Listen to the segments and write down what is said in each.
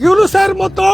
ইউনুসের মতো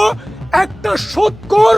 একটা সুদকর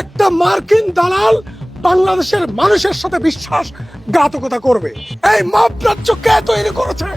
একটা মার্কিন দালাল বাংলাদেশের মানুষের সাথে বিশ্বাস ঘাতকতা করবে। এই মাপ রাজ্য কে তৈরি করেছে?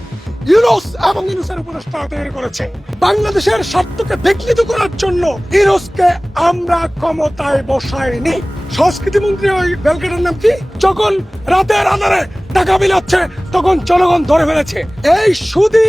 ইউনুস এবং ইউনুসের উপদেষ্টা তৈরি করেছে। বাংলাদেশের স্বার্থকে বিকৃত করার জন্য ইউনুসকে আমরা ক্ষমতায় বসাইনি। সংস্কৃতি মন্ত্রী ওই বেলগেটের নাম কি? যখন রাতের আধারে টাকা বিলাচ্ছে তখন জনগণ ধরে ফেলেছে। এই সুদি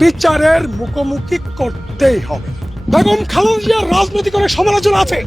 বিচারের মুখোমুখি করতেই হবে। বেগম খালেদা জিয়ার রাজনৈতিক অনেক সমালোচনা আছে,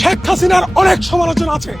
শেখ হাসিনার অনেক সমালোচনা আছে,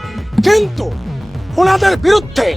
কিন্তু ওনাদের বিরুদ্ধে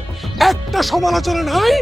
একটা সমালোচনা নাই।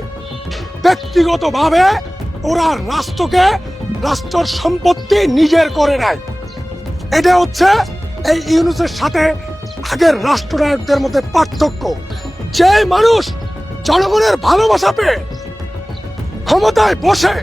ব্যক্তিগতভাবে ওরা রাষ্ট্রকে, রাষ্ট্রের সম্পত্তি নিজের করে নেয়। এটা হচ্ছে এই ইউনুসের সাথে আগের রাষ্ট্রনায়কদের মধ্যে পার্থক্য। যে মানুষ জনগণের ভালোবাসা পেয়ে ক্ষমতায় বসে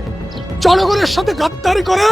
জনগণের সাথে গাদ্দারি করে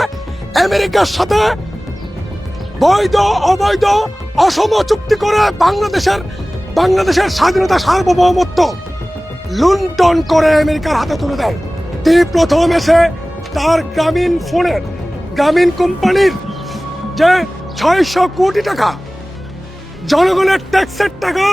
আমেরিকার সাথে বৈধ, অবৈধ, অসম চুক্তি করে বাংলাদেশের বাংলাদেশের স্বাধীনতা সার্বভৌমত্ব লুণ্ঠন করে আমেরিকার হাতে তুলে দেয়। তিনি প্রথম এসে তার গ্রামীণ ফোনের গ্রামীণ কোম্পানির যে ছয়শো কোটি টাকা, জনগণের ট্যাক্সের টাকা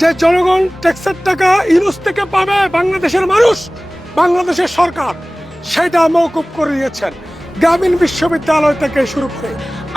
যে জনগণ ট্যাক্সের টাকা ইউনুস থেকে পাবে বাংলাদেশের মানুষ, বাংলাদেশের সরকার, সেটা মৌকুব করে দিয়েছেন গ্রামীণ বিশ্ববিদ্যালয় থেকে শুরু করে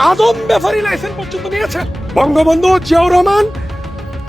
আদম ব্যাপারী লাইসেন্স পর্যন্ত নিয়েছেন। বঙ্গবন্ধু জিয়াউর রহমান,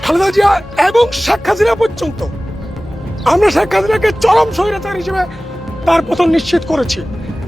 খালেদা জিয়া এবং শেখ হাসিনা পর্যন্ত। আমরা শেখ হাসিনাকে চরম স্বৈরাচার হিসেবে তার পতন নিশ্চিত করেছি।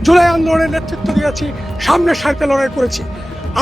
জুলাই আন্দোলনের নেতৃত্ব দিয়েছি, সামনের সারিতে লড়াই করেছি।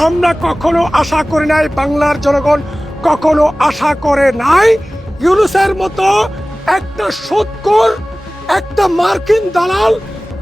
আমরা কখনো আশা করি নাই বাংলার জনগণ কখনো আশা করে নাই। ইউনুসের মতো একটা সুদকর একটা মার্কিন দালাল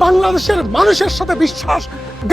বাংলাদেশের মানুষের সাথে বিশ্বাস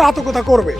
ঘাতকতা করবে।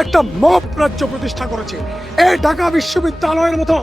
একটা মপ রাজ্য প্রতিষ্ঠা করেছে। এই ঢাকা বিশ্ববিদ্যালয়ের মতো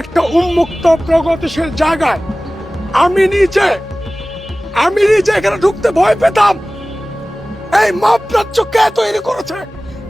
একটা উন্মুক্ত প্রগতিশীল জায়গায় আমি নিজে আমি নিজে এখানে ঢুকতে ভয় পেতাম। এই মাপ রাজ্য কে তৈরি করেছে?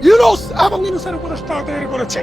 ইউনুস এবং ইউনুসের উপদেষ্টা তৈরি করেছে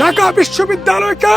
ঢাকা বিশ্ববিদ্যালয়কে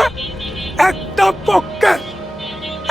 একটা পক্ষের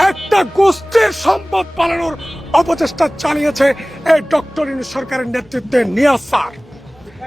একটা গোষ্ঠীর সম্পদ পালানোর অপচেষ্টা চালিয়েছে এই ডক্টর ইউনুস সরকারের নেতৃত্বে নিয়াজ স্যার।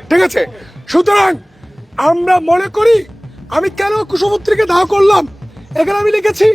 ঠিক আছে? সুতরাং আমরা মনে করি, আমি কেন কুশপুত্রীকে দাহ করলাম? এখানে আমি লিখেছি,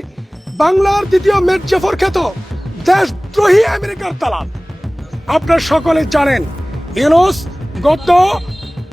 বাংলার দ্বিতীয় মেটজাফর খ্যাত দেশদ্রোহী আমেরিকার দালাল। আপনারা সকলে জানেন, ইউনুস গত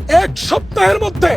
এক সপ্তাহের মধ্যে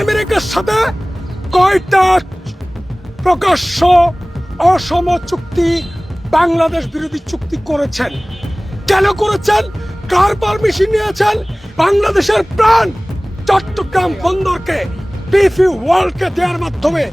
আমেরিকার সাথে কয়টা প্রকাশ্য অসম চুক্তি বাংলাদেশ বিরোধী চুক্তি করেছেন? কেন করেছেন? কার পারমিশন নিয়েছেন? বাংলাদেশের প্রাণ চট্টগ্রাম বন্দরকে পিফি ওয়ার্ল্ডকে দেওয়ার মাধ্যমে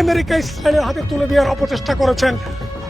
আমেরিকা ইসরায়েলের হাতে তুলে দেওয়ার অপচেষ্টা করেছেন।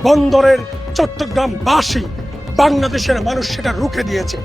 বন্দরের চট্টগ্রামবাসী বাংলাদেশের মানুষ সেটা রুখে দিয়েছে।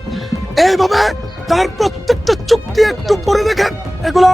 এইভাবে তার প্রত্যেকটা চুক্তি একটু পরে দেখেন। এগুলো,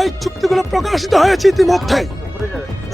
এই চুক্তিগুলো প্রকাশিত হয়েছে ইতিমধ্যেই।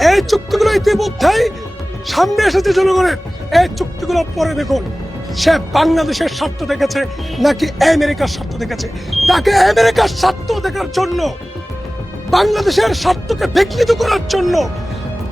এই চুক্তিগুলো ইতিমধ্যেই সামনে এসেছে জনগণের। এই চুক্তিগুলো পরে দেখুন। সে বাংলাদেশের স্বার্থ দেখেছে নাকি আমেরিকার স্বার্থ দেখেছে? তাকে আমেরিকার স্বার্থ দেখার জন্য, বাংলাদেশের স্বার্থকে বিকৃত করার জন্য,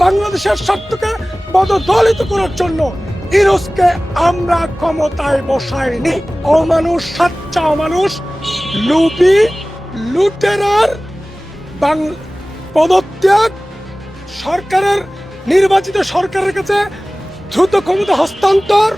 বাংলাদেশের স্বার্থকে বদদলিত করার জন্য ইরোসকে আমরা ক্ষমতায় বসাইনি। অমানুষ, সাচ্চা অমানুষ, লুবি, লুটেরার বাং পদত্যাগ সরকারের, নির্বাচিত সরকারের কাছে দ্রুত ক্ষমতা হস্তান্তর।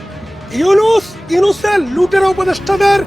ইউনুস, ইউনুসের লুটের উপদেষ্টাদের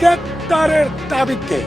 গ্রেপ্তারের দাবিতে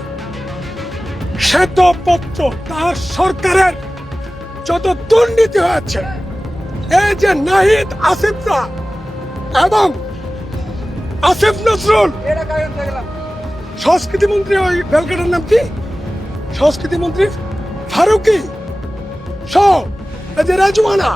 শ্বেতপত্র তার সরকারের যত দুর্নীতি হয়েছে। এই যে নাহিদ আসিফরা এবং আসিফ নজরুল। সংস্কৃতি মন্ত্রী ওই বেলগেটের নাম কি? সংস্কৃতি মন্ত্রী ফারুকি। যে রাজওয়ানা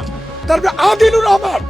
তারপরে আদিলুর রহমান,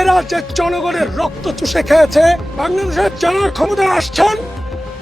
এরা যে জনগণের রক্ত চুষে খেয়েছে বাংলাদেশের যারা ক্ষমতায় আসছেন,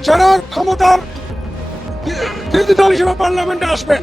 যারা ক্ষমতার বিরোধী দল হিসেবে পার্লামেন্টে আসবেন,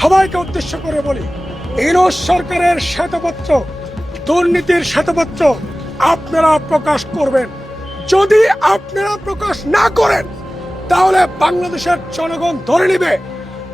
সবাইকে উদ্দেশ্য করে বলি ইনোস সরকারের শ্বেতপত্র দুর্নীতির শ্বেতপত্র আপনারা প্রকাশ করবেন। যদি আপনারা প্রকাশ না করেন, তাহলে বাংলাদেশের জনগণ ধরে নেবে।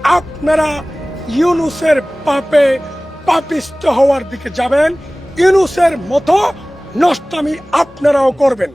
আপনারা ইউনুসের পাপে পাপিষ্ট হওয়ার দিকে যাবেন। ইউনুসের মতো নষ্টামি আপনারাও করবেন।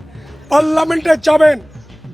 পার্লামেন্টে যাবেন।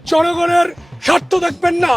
জনগণের স্বার্থ দেখবেন না।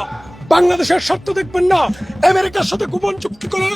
বাংলাদেশের স্বার্থ দেখবেন না। আমেরিকার সাথে গোপন চুক্তি করা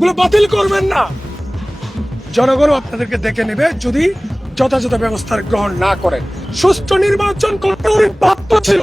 গুলো বাতিল করবেন না। জনগণও আপনাদেরকে দেখে নেবে যদি যথাযথ ব্যবস্থার গ্রহণ না করেন সুষ্ঠু নির্বাচন উনি বাধ্য ছিল।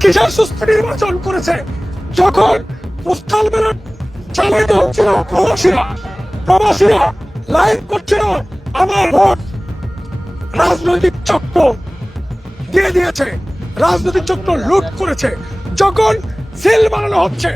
কিসের সুস্থ নির্বাচন করেছে? যখন পোস্টাল ব্যালট চালাতে হচ্ছিল প্রবাসীরা প্রবাসীরা লাইভ করছিল, আমার ভোট রাজনৈতিক চক্র দিয়ে দিয়েছে। রাজনৈতিক চক্র লুট করেছে। যখন সিল বানানো হচ্ছে,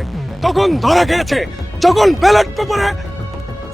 তখন ধরা খেয়েছে। যখন ব্যালট পেপারে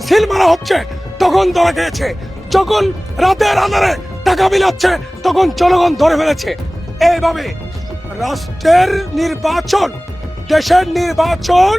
সিল মারা হচ্ছে তখন ধরা খেয়েছে যখন রাতের আধারে টাকা বিলাচ্ছে তখন জনগণ ধরে ফেলেছে। এইভাবে রাষ্ট্রের নির্বাচন, দেশের নির্বাচন,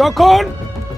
যখন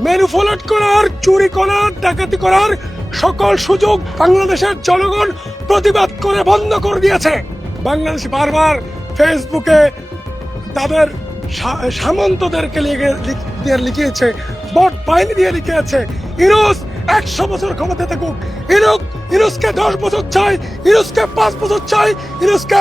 ম্যানুফুলেট করার, চুরি করার, ডাকাতি করার সকল সুযোগ বাংলাদেশের জনগণ প্রতিবাদ করে বন্ধ করে দিয়েছে। বাংলাদেশ বারবার ফেসবুকে তাদের সামন্তদেরকে লিখে লিখিয়েছে ভোট বাহিনী দিয়ে লিখিয়েছে। ইরোস একশো বছর ক্ষমতা থাকুক। ইরুক ইরুসকে দশ বছর চাই ইরুসকে পাঁচ বছর চাই ইরুসকে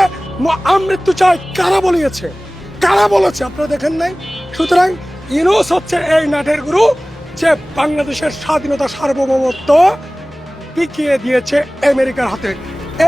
আমৃত্যু চাই। কারা বলিয়েছে? কারা বলেছে? আপনারা দেখেন নাই? সুতরাং ইনুস হচ্ছে এই নাটের গুরু, যে বাংলাদেশের স্বাধীনতা সার্বভৌমত্ব টিকিয়ে দিয়েছে আমেরিকার হাতে।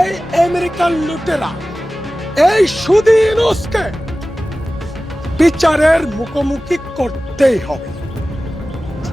এই আমেরিকান লুটেরা, এই সুদি ইনুসকে বিচারের মুখোমুখি করতেই হবে।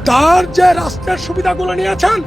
তার যে রাষ্ট্রের সুবিধাগুলো নিয়েছেন,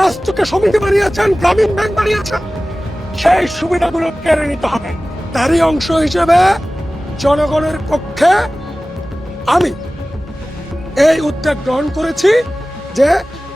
রাষ্ট্রকে সমিতি বানিয়েছেন, গ্রামীণ ব্যাংক বানিয়েছেন, সেই সুবিধাগুলো কেড়ে নিতে হবে। তারই অংশ হিসেবে জনগণের পক্ষে আমি এই উদ্যোগ গ্রহণ করেছি যে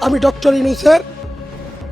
আমি ডক্টর ইনুসের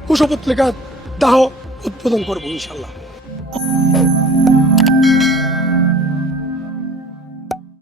কুশপুত্রিকা দাহ উদ্বোধন করব, ইনশাল্লাহ।